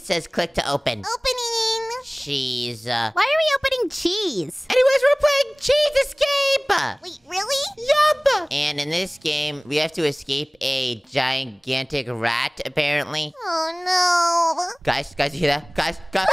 it says click to open. Opening. Cheese. Why are we opening cheese? anyways, we're playing Cheese Escape. Wait, really? Yup. And in this game, we have to escape a gigantic rat, apparently. Oh no. Guys, guys, you hear that? Guys, guys. I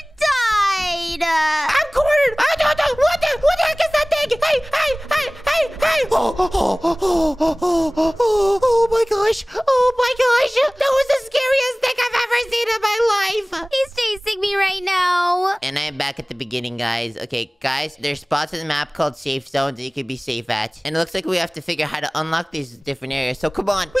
died. Uh, I'm cornered. I don't know. What the, what the heck is that thing? Hey, hey, hey, hey, hey. Oh, oh, oh, oh, oh, oh, my gosh. Oh my gosh. That was the scariest thing I've ever seen in my life. he's chasing me right now. And I'm back at the beginning, guys. Okay, guys, there's spots in the map called safe zones that you can be safe at. And it looks like we have to figure out how to unlock these different areas. So come on. We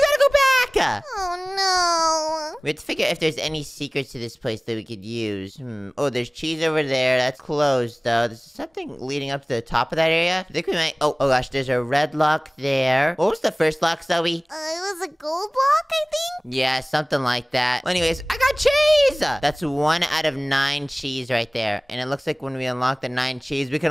gotta go back. Oh no. We have to figure out if there's any secrets to this place that we could use. Hmm. Oh, there's cheese over there. That's closed, though. There's something leading up to the top of that area. I think we might... Oh, oh gosh, there's a red lock there. What was the first lock, Zoey? Uh, it was a gold block, I think. Yeah, something like that. Well, anyways, I got cheese! That's one out of nine cheese right there. And it looks like when we unlock the nine cheese, we can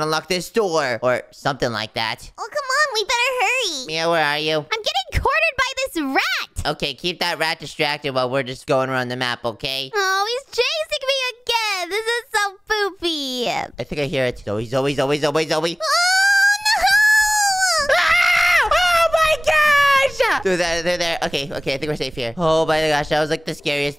unlock this door. Or something like that. Oh, come on. We better hurry. Mia, where are you? I'm getting cornered by this rat. Okay, keep that rat distracted while we're just going around the map, okay? Oh, he's chasing me again. This is so poopy. I think I hear it. Zoey, Zoey, Zoey, Zoey, Zoey. Oh no. Ah! Oh my gosh! They're there, they're there. Okay, okay, I think we're safe here. Oh my gosh, that was like the scariest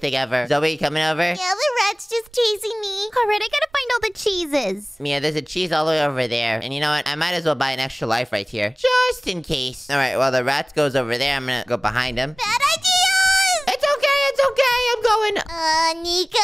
thing ever. Zoey, you coming over? Yeah, the rat's just chasing me. All right, I gotta all the cheeses. Mia, there's a cheese all the way over there. And you know what? I might as well buy an extra life right here. Just in case. Alright, well, the rat goes over there. I'm gonna go behind him. Bad ideas. It's okay, it's okay. I'm going. Uh, Nico.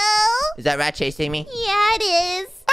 Is that rat chasing me? Yeah, it is. Ah!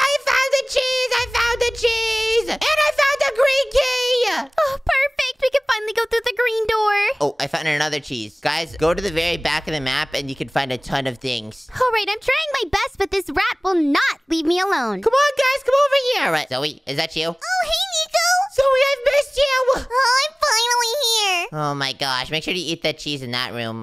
I found the cheese! I found the cheese! And I found the green key! Oh, perfect. We can finally go through the green door. Oh, I found another cheese. Guys, go to the very back of the map and you can find a ton of things. All right, I'm trying my best, but this rat will not leave me alone. Come on, guys, come over here. All right, Zoey, is that you? Oh, hey, Nico. Zoey, I've missed you! Oh, I'm finally here. Oh my gosh, make sure to eat that cheese in that room,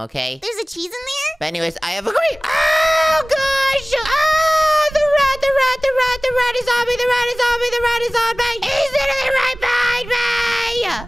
okay? There's a cheese in there? But anyways, I have a great... Oh gosh! Ah, the rat, the rat, the rat, the rat is on me, the rat is on me, the rat is on me! He's literally right behind me!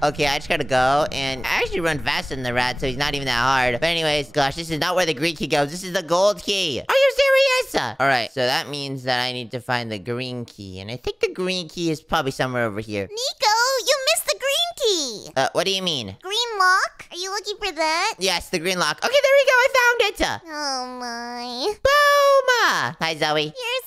Okay, I just gotta go, and I actually run faster than the rat, so he's not even that hard. But anyways, gosh, this is not where the green key goes, this is the gold key! Are you serious? Alright, so that means that I need to find the green key, and I think the green key is probably somewhere over here. Nico, you missed the green key. Uh, what do you mean? Green lock? Are you looking for that? Yes, the green lock. Okay, there we go, I found it! Oh my. Boom! Hi, Zoey. You're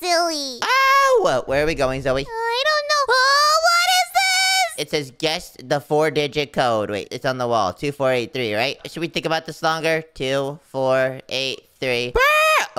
silly. Oh! Where are we going, Zoey? I don't know. Oh, what is this? It says guess the four digit code. Wait, it's on the wall. 2483, right? Should we think about this longer? 2483.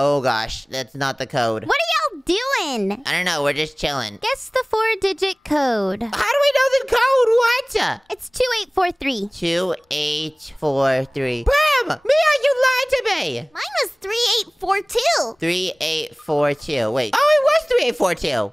Oh gosh, that's not the code. What are y'all doing? I don't know, we're just chilling. Guess the four digit code. How do we know the code? What? It's 2843. 2843. Bam! Mia, you lied to me! Mine was 3842. 3842. Wait. Oh, it was 3842. W!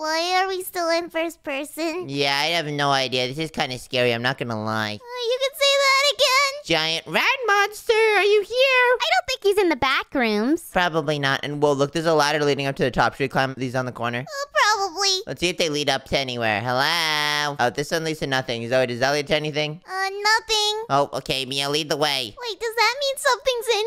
Why are we still in first person? Yeah, I have no idea. This is kind of scary, I'm not gonna lie. Uh, you can say that again. Giant rat monster, are you here? I don't he's in the back rooms. Probably not. And whoa, look, there's a ladder leading up to the top. Should we climb these on the corner? Uh, probably. Let's see if they lead up to anywhere. Hello? Oh, this one leads to nothing. Zoey, does that lead to anything? Uh, nothing. Oh, okay, Mia, lead the way. Wait, does that mean something's in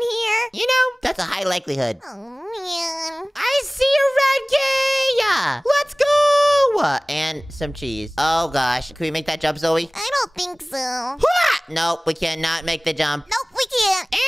here? You know, that's a high likelihood. Oh, man. I see a red key! Let's go! And some cheese. Oh, gosh. Can we make that jump, Zoey? I don't think so. Nope, we cannot make the jump. Nope, we can't. And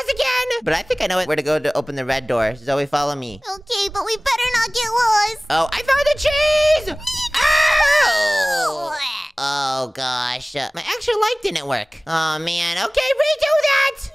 us again! But I think I know where to go to open the red door. Zoey, follow me. Okay, but we better not get lost. Oh, I found the cheese! Oh! Oh, gosh. Uh, my extra light didn't work. Oh, man. Okay, redo that!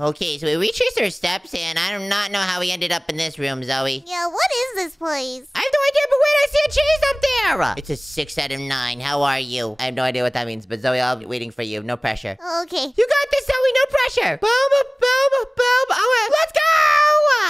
Okay, so we retraced our steps, and I do not know how we ended up in this room, Zoey. Yeah, what is this place? I have no idea, but wait, I see a cheese up there! It's a 6 out of 9. How are you? I have no idea what that means, but Zoey, I'll be waiting for you. No pressure. Okay. You got this, Zoey. No pressure. Boom, boom, boom. Oh, let's go!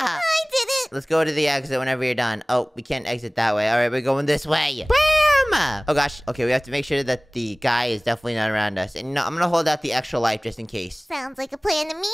I did it. Let's go to the exit whenever you're done. Oh, we can't exit that way. All right, we're going this way. Bam! Oh, gosh. Okay, we have to make sure that the guy is definitely not around us. And no, I'm going to hold out the extra life just in case. Sounds like a plan to me.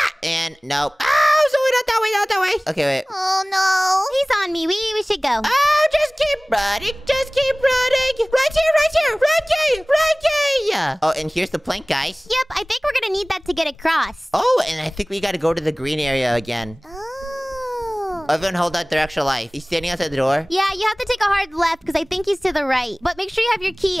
And nope. Oh, Zoey, not that way, not that way. Okay, wait. Oh, no. He's on me. We, we should go. Oh, just keep running. Just keep running. Right here, right here. Red key, red key. Oh, and here's the plank, guys. Yep, I think we're gonna need that to get across. Oh, and I think we gotta go to the green area again. Oh. Everyone hold out their extra life. He's standing outside the door. Yeah, you have to take a hard left because I think he's to the right. But make sure you have your key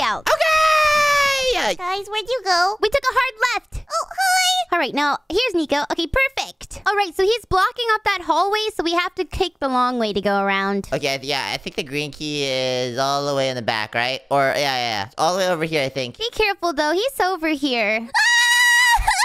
out. Okay! Guys, where'd you go? We took a hard left. Oh, hi. All right, now here's Nico. Okay, perfect. All right, so he's blocking up that hallway, so we have to take the long way to go around. Okay, yeah, I think the green key is all the way in the back, right? Or, yeah, yeah, yeah. All the way over here, I think. Be careful though, he's over here.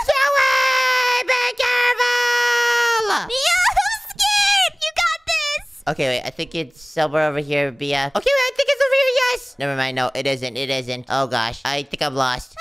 Zoey! Be careful! Yeah, I'm scared. You got this. Okay, wait, I think it's somewhere over here, Bia. Okay, wait, I think it's over here, yes! Never mind, no, it isn't, it isn't. Oh gosh, I think I'm lost.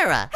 Hurry.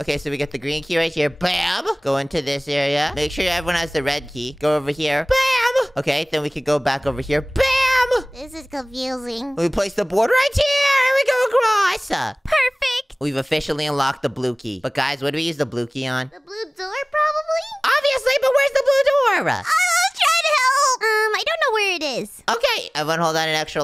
Okay, so we got the green key right here. Bam! Go into this area. Make sure everyone has the red key. Go over here. Bam! Okay, then we can go back over here. Bam! This is confusing. We place the board right here, and we go across. Perfect. We've officially unlocked the blue key. But guys, what do we use the blue key on? The blue door, probably? Obviously, but where's the blue door? I'll try to help. Um, I don't know where it is. Okay, everyone hold on an extra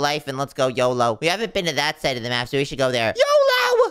life and let's go YOLO. We haven't been to that side of the map, so we should go there. YOLO!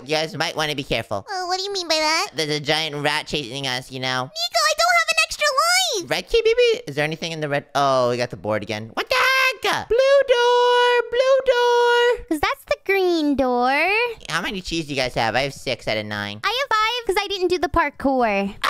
You guys might want to be careful. Oh, what do you mean by that? There's a giant rat chasing us, you know. Nico, I don't have an extra life. Red key, baby? Is there anything in the red? Oh, we got the board again. What the heck? Blue door, blue door. Because that's the green door. How many cheese do you guys have? I have six out of nine. I have five because I didn't do the parkour. Oh!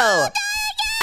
Oh,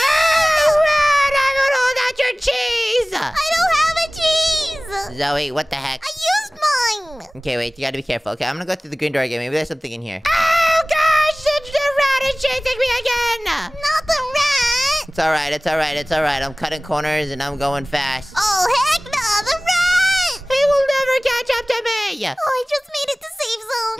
oh rat! I don't hold out your cheese! I don't have a cheese. Zoey, what the heck? I used mine. Okay, wait, you gotta be careful. Okay, I'm gonna go through the green door again. Maybe there's something in here. Oh gosh, it's the rat is chasing me again! Not the rat. It's alright, it's alright, it's alright. I'm cutting corners and I'm going fast. Oh, heck no, the rat. He will never catch up to me! Oh, I just made it to safe zone.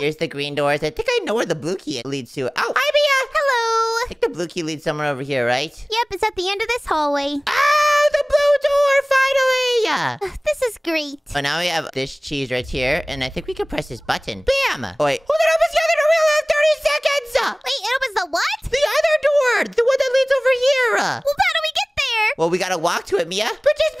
Here's the green doors. I think I know where the blue key leads to. Oh, hi, Mia! Hello. I think the blue key leads somewhere over here, right? Yep, it's at the end of this hallway. Oh, the blue door, finally! This is great. So now we have this cheese right here, and I think we can press this button. Bam! Oh, wait. Hold it opens the other door. We only have 30 seconds! Wait, it opens the what? The other door! The one that leads over here! Well, how do we get there? Well, we gotta walk to it, Mia. But just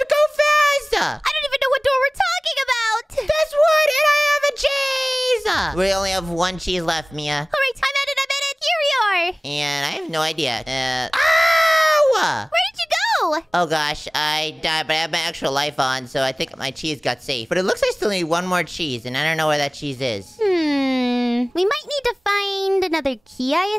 go fast! I don't even know what door we're talking about. This one, and I have a cheese! We only have one cheese left, Mia. All right, I'm at it, I'm at it. Here we are. And I have no idea. Uh, ow! Where did you go? Oh gosh, I died, but I have my extra life on, so I think my cheese got safe. But it looks like I still need one more cheese, and I don't know where that cheese is. Hmm. We might need to find another key, I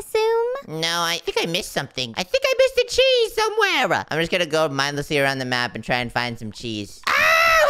assume. No, I think I missed something. I think I missed a cheese somewhere. I'm just gonna go mindlessly around the map and try and find some cheese. Oh,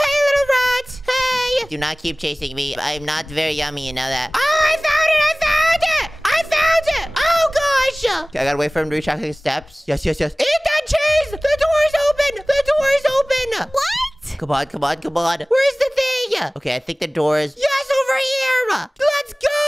hey, little rats! Hey! Do not keep chasing me. I'm not very yummy, you know that. Oh, I found it! I found it! I found it! Oh, gosh! Okay, I gotta wait for him to reach out his steps. Yes, yes, yes. Eat that cheese! The door is open! The door is open! What? Come on, come on, come on. Where's the thing? Okay, I think the door is... Yes, over here! Let's go!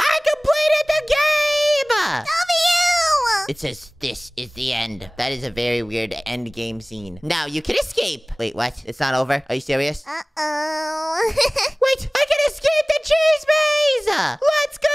I completed the game! W. It says, this is the end. That is a very weird end game scene. Now, you can escape! Wait, what? It's not over? Are you serious? Uh-oh. Wait, I can escape the cheese maze! Let's go!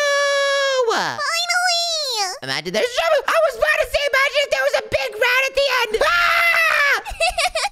Finally. Imagine there's! I was about to say, imagine if there was a big rat at the end! Ah!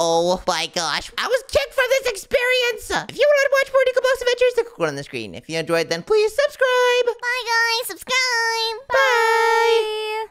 Oh my gosh, I was kicked from this experience! If you want to watch more NicoBlox Adventures, click on the screen. If you enjoyed, then please subscribe! Bye, guys. Subscribe. Bye!